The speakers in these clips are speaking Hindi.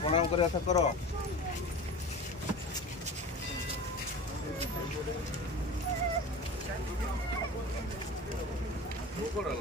প্রণাম করে আশা করো করো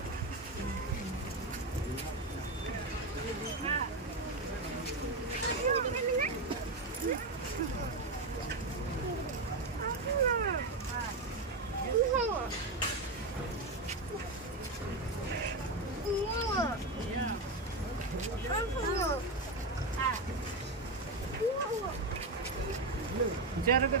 चार कर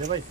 thế vậy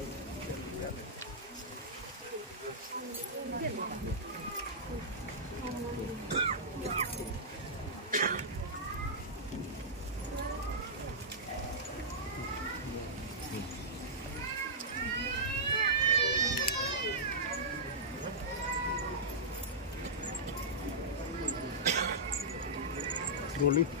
Rolling.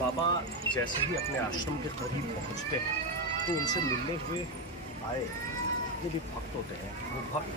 बाबा जैसे ही अपने आश्रम के करीब पहुँचते हैं तो उनसे मिलने हुए आए। जो भी भक्त होते हैं। वो भक्त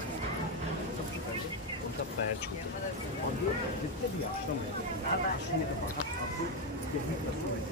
सबसे पहले उनका पैर छूते हैं। और ये जितने भी आश्रम हैं आश्रम के बाहर आपको यही प्रश्न है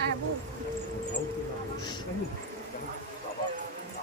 है, बाबा?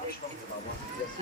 आश्रम के बाबा जैसे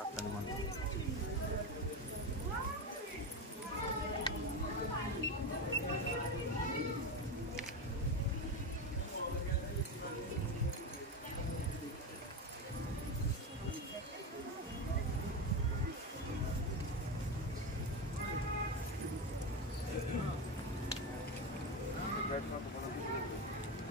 ಆಗ್ತಾನೆ ಮಂತು Thank you.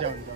जाऊन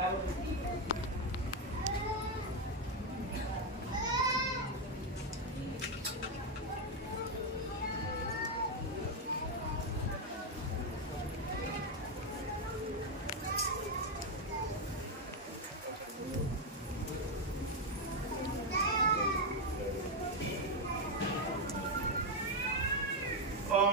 Vai.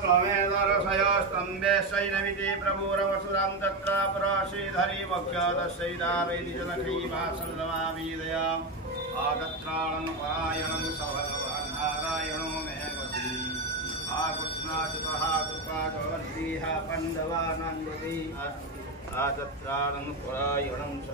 दर्शयस्तम्भे सैनमिति प्रभुरवसुरां तत्र पराश्रीधरी वक्ष्यादशैदारैति जनकैवासल्लमावीदयाम् आगत्राणं परायणं स भगवान् नारायणो मे गति आकृष्णासुतः कृपाकवन्तीः पण्डवानन्दति आगत्राणं परायणं स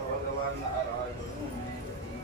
मे गति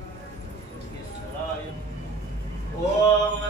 ईश्वराय।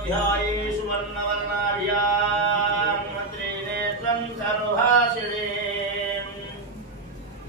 ध्याये सुवर्णवर्णाभियान् त्रिनेत्रं सर्वभाषिणीम्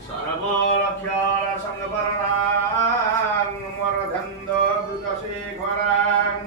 सर्वलक्ष्यालसङ्गपर्णान् वरधन्दृतशेखरान्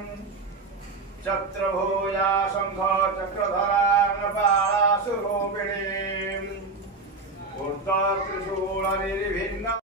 चत्रभूया शङ्ख चक्रधरान् बाणासुरोपिणीम् ऊर्ध्वत्रिशूलनिर्भिन्न